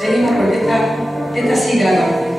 Seguimos con esta, esta sílaba.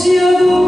Oceano